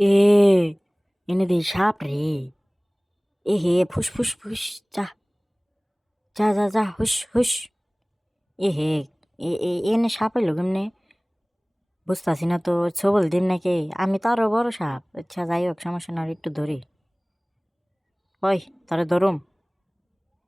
এ এনে দে সাপ রে এ হে ফুস ফুস ফুস যা যা যা যা হুস হুস এ হে এনে সাপ এলো কেমনে বুঝতেছি না তো ছবল দিন নাকি আমি তো আরও বড় সাপ আচ্ছা যাই হোক সমস্যা না একটু ধরি ওই তারে ধরুম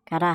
কারা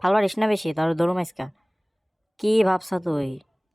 ফালবারিস না বেশি তারে ধরুম আজকা কি ভাবছা তুই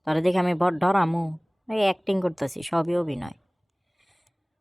তোরে দেখে আমি বড় ডরামু এই অ্যাক্টিং করতেছি সবই অভিনয়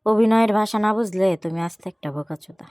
অভিনয়ের ভাষা না বুঝলে তুমি আস্তে একটা বোকাচোদা।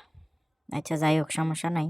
আচ্ছা যাই হোক, সমস্যা নাই।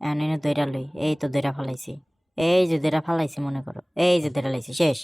এখন এনে দৈরা লই। এই তো দৈরা ফালাইছি। এই যে দৈরা ফালাইছি, মনে করো। এই যে দৈরা লাইছি, শেষ।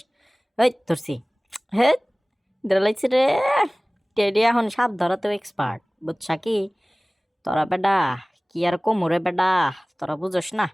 ওই, ধরছি। হে দৈরা লাইছি রে। টেডি এখন সাপ ধরাতেও এক্সপার্ট বুঝছা কি? তোরা বেডা, কি আর কোমরে বেডা? তোরা বুঝোস না।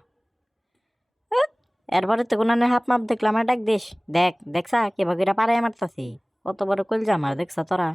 এরপরে তো কোনো হাফ মাপ দেখলাম ডাক দিস। দেখ দেখছা কে ভাগিরা পারে মারতাছি। কত বড় কলজা আমার দেখছা তোরা।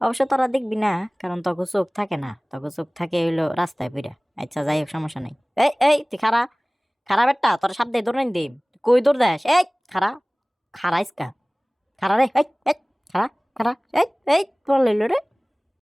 অবশ্য তোরা দেখবি না, কারণ তখন চোখ থাকে না। তখন চোখ থাকে হইল রাস্তায় পইরা। আচ্ছা যাই হোক, সমস্যা নাই। এই এই, তুই খারা খারাপ একটা তোর সাপ দেয় দৌড়াই দিম। কই দৌড় দেয় এই খারা খারাইস কা খারা রে, এই এই খারা খারা এই এই, তোর লইল রে।